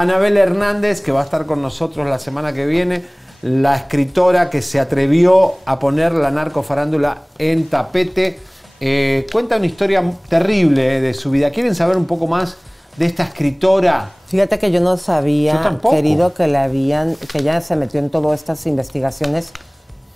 Anabel Hernández, que va a estar con nosotros la semana que viene, la escritora que se atrevió a poner la narcofarándula en tapete. Eh, cuenta una historia terrible eh, de su vida. ¿Quieren saber un poco más de esta escritora? Fíjate que yo no sabía, querido, que le habían, que ella se metió en todas estas investigaciones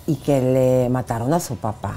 y que le mataron a su papá.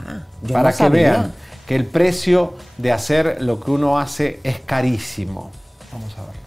Para que vean que el precio de hacer lo que uno hace es carísimo. Vamos a ver.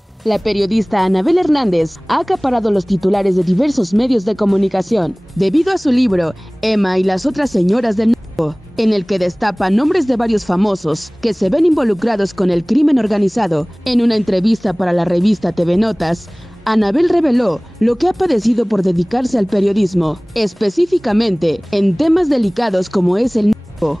La periodista Anabel Hernández ha acaparado los titulares de diversos medios de comunicación debido a su libro Emma y las otras señoras del narco, en el que destapa nombres de varios famosos que se ven involucrados con el crimen organizado. En una entrevista para la revista TV Notas, Anabel reveló lo que ha padecido por dedicarse al periodismo, específicamente en temas delicados como es el narco.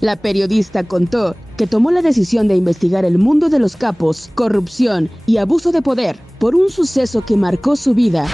La periodista contó que tomó la decisión de investigar el mundo de los capos, corrupción y abuso de poder por un suceso que marcó su vida.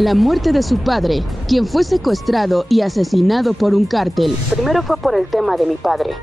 La muerte de su padre, quien fue secuestrado y asesinado por un cártel. Primero fue por el tema de mi padre,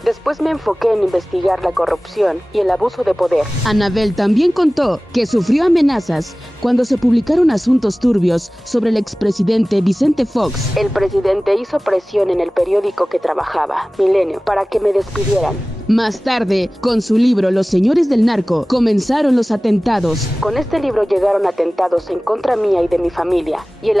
Después me enfoqué en investigar la corrupción y el abuso de poder. Anabel también contó que sufrió amenazas cuando se publicaron asuntos turbios sobre el expresidente Vicente Fox. El presidente hizo presión en el periódico que trabajaba, Milenio, para que me despidieran. Más tarde, con su libro Los Señores del Narco, comenzaron los atentados. Con este libro llegaron atentados en contra mía y de mi familia, y el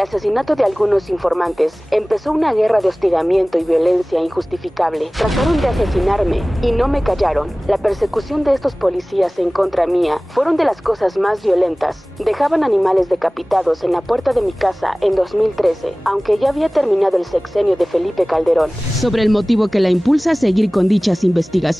asesinato de algunos informantes. Empezó una guerra de hostigamiento y violencia injustificable. Trataron de asesinarme y no me callaron. La persecución de estos policías en contra mía fueron de las cosas más violentas. Dejaban animales decapitados en la puerta de mi casa en 2013, aunque ya había terminado el sexenio de Felipe Calderón. Sobre el motivo que la impulsa a seguir con dichas investigaciones,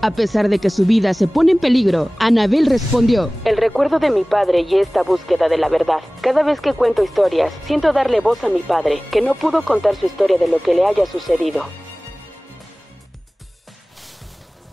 a pesar de que su vida se pone en peligro, Anabel respondió, El recuerdo de mi padre y esta búsqueda de la verdad. Cada vez que cuento historias, siento darle voz a mi padre, que no pudo contar su historia de lo que le haya sucedido.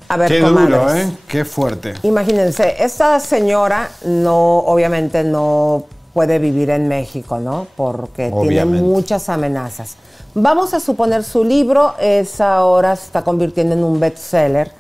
A ver, Qué duro, ¿eh? Qué fuerte. Imagínense, esta señora no, obviamente no puede vivir en México, ¿no? Porque tiene muchas amenazas. Vamos a suponer su libro es ahora se está convirtiendo en un bestseller,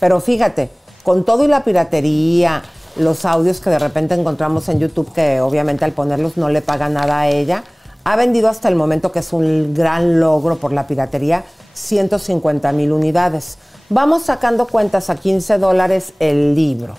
pero fíjate, con todo y la piratería, los audios que de repente encontramos en YouTube, que obviamente al ponerlos no le paga nada a ella, ha vendido hasta el momento, que es un gran logro por la piratería, 150 mil unidades. Vamos sacando cuentas a 15 dólares el libro.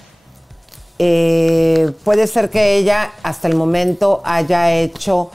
Eh, puede ser que ella hasta el momento haya hecho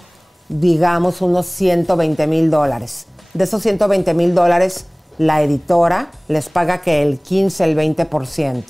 digamos, unos 120 mil dólares. De esos 120 mil dólares, la editora les paga que el 15, el 20%.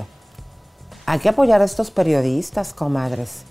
Hay que apoyar a estos periodistas, comadres.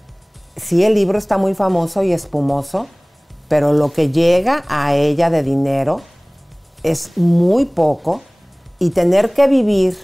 Sí, el libro está muy famoso y espumoso, pero lo que llega a ella de dinero es muy poco y tener que vivir,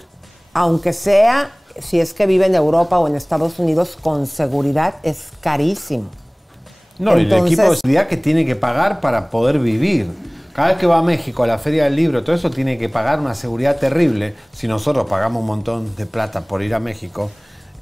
aunque sea si es que vive en Europa o en Estados Unidos, con seguridad es carísimo. No, y el equipo de seguridad que tiene que pagar para poder vivir. Cada vez que va a México a la Feria del Libro, todo eso tiene que pagar una seguridad terrible. Si nosotros pagamos un montón de plata por ir a México,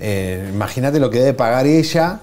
eh, imagínate lo que debe pagar ella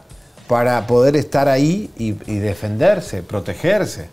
para poder estar ahí y, defenderse, protegerse.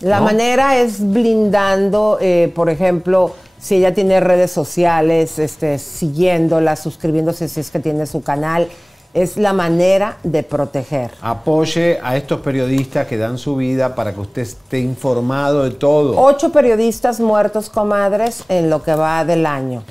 La manera es blindando, eh, por ejemplo, si ella tiene redes sociales, este, siguiéndola, suscribiéndose si es que tiene su canal es la manera de proteger. Apoye a estos periodistas que dan su vida para que usted esté informado de todo. Ocho periodistas muertos, comadres, en lo que va del año.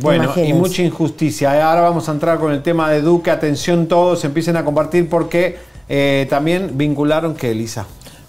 Bueno, y mucha injusticia. Ahora vamos a entrar con el tema de Duque. Atención todos, empiecen a compartir porque eh, también vincularon que Elisa.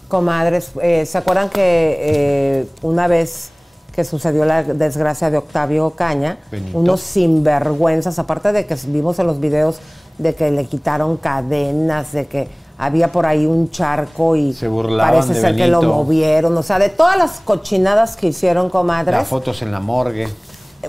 Comadres, eh, ¿se acuerdan que eh, una vez que sucedió la desgracia de Octavio Caña, unos sinvergüenzas, aparte de que vimos en los videos de que le quitaron cadenas, de que había por ahí un charco y Se parece ser que lo movieron, o sea, de todas las cochinadas que hicieron, comadres. Las fotos en la morgue.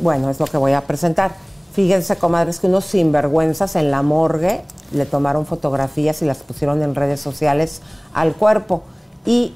Bueno, es lo que voy a presentar. Fíjense, comadres, que unos sinvergüenzas en la morgue le tomaron fotografías y las pusieron en redes sociales al cuerpo. Y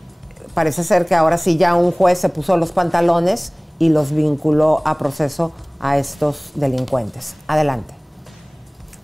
parece ser que ahora sí ya un juez se puso los pantalones y los vinculó a proceso a estos delincuentes. Adelante.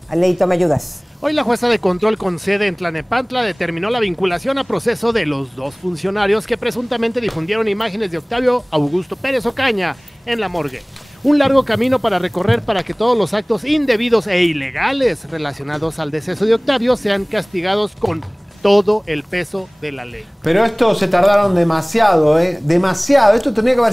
Aleito, ¿me ayudas? Hoy la jueza de control con sede en Tlanepantla determinó la vinculación a proceso de los dos funcionarios que presuntamente difundieron imágenes de Octavio Augusto Pérez Ocaña en la morgue. un largo camino para recorrer para que todos los actos indebidos e ilegales relacionados al deceso de Octavio sean castigados con todo el peso de la ley. Pero esto se tardaron demasiado, ¿eh? Demasiado. Esto tenía que haber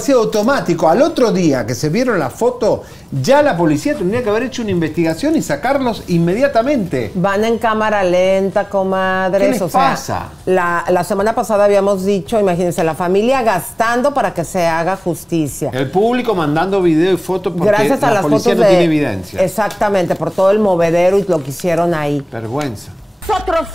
sido automático. Al otro día que se vieron la foto, ya la policía tendría que haber hecho una investigación y sacarlos inmediatamente. Van en cámara lenta, comadres. ¿Qué les pasa? La, la, semana pasada habíamos dicho, imagínense, la familia gastando para que se haga justicia. El público mandando video y fotos porque Gracias a la las policía fotos no de, tiene evidencia. Exactamente, por todo el movedero y lo que hicieron ahí. Vergüenza. Nosotros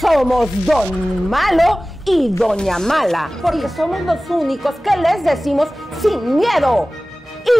somos Don Malo y Doña Mala, porque somos los únicos que les decimos sin miedo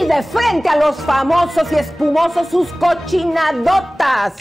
y de frente a los famosos y espumosos sus cochinadotas.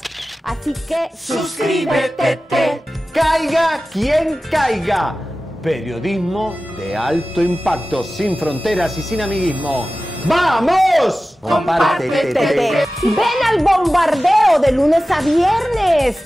Así que suscríbete. Caiga quien caiga. Periodismo de alto impacto, sin fronteras y sin amiguismo. ¡Vamos! Compártete. Ven al bombardeo de lunes a viernes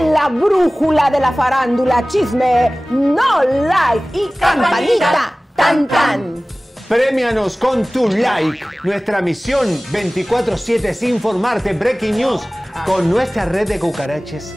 en la brújula de la farándula chisme, no like y campanita tan tan. Premianos con tu like. Nuestra misión 24/7 es informarte. Breaking News con nuestra red de cucaraches.